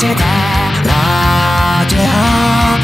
じてラジオ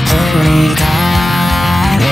振り返る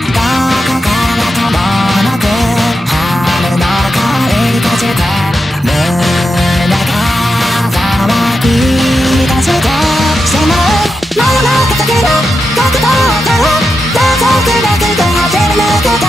どこからともなく春の恋風で胸が騒ぎ出して狭い真夜中だけの極道から謎くなくて走り抜けた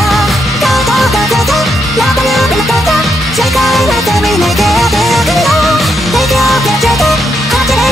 どこかでまた指のとか世界の旅に出会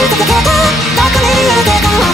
走り続けたどこに行くか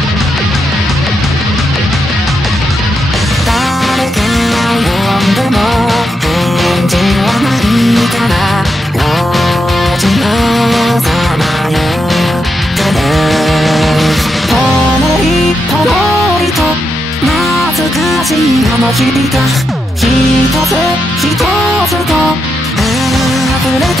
かしいあの日々が一つ一つと溢れて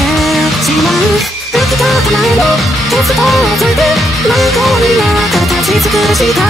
しまう吹きたくないのテストをついて迷子になって立ち尽くした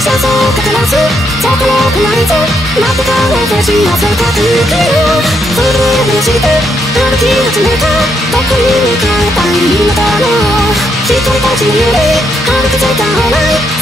車窓かけますそこのくないぞ待ってからしなぜか空気を震えして歩き始めたどこに向かえばい。いのだろう一人ぼっちのように歩く時間はない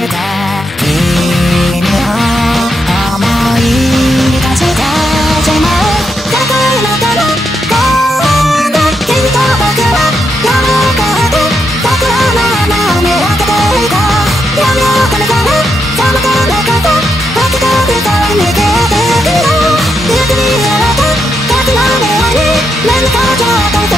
恋風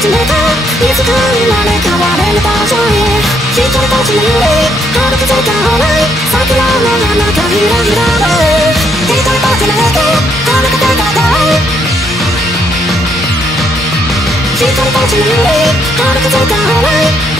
登り始めたいつか生まれ変われる場所へ一人たちのように歩く時間はない桜の花がひらひら舞う一人たちの上で歩く方が一人たちのように歩く時間はない